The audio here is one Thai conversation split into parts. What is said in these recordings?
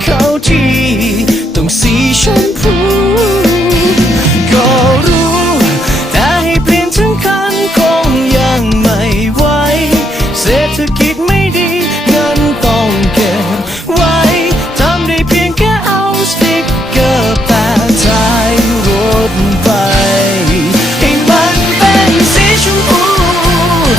靠近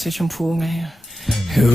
สีชมพูไง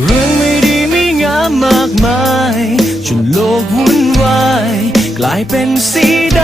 เรื่องไม่ดีไม่งามมากมายจนโลกวุ่นวาย กลายเป็นสีด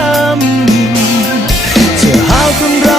ำเธอหาคนเรา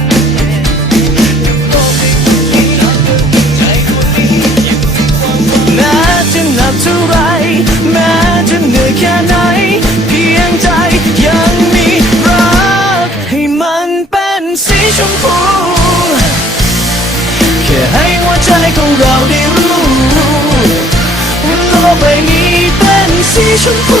สีชมพู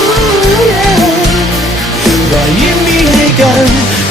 รอยยิ้มมีให้กัน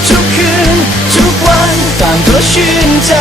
ทุกคืน ทุกวันต่างก็ชื่นใจ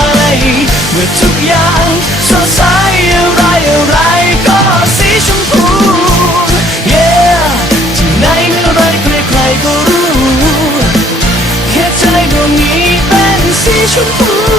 เมื่อทุกอย่างสดใสอะไรอะไรก็สีชมพู yeah ที่ไหนเมื่อไรใครๆก็รู้ แค่ใจดวงนี้เป็นสีชมพู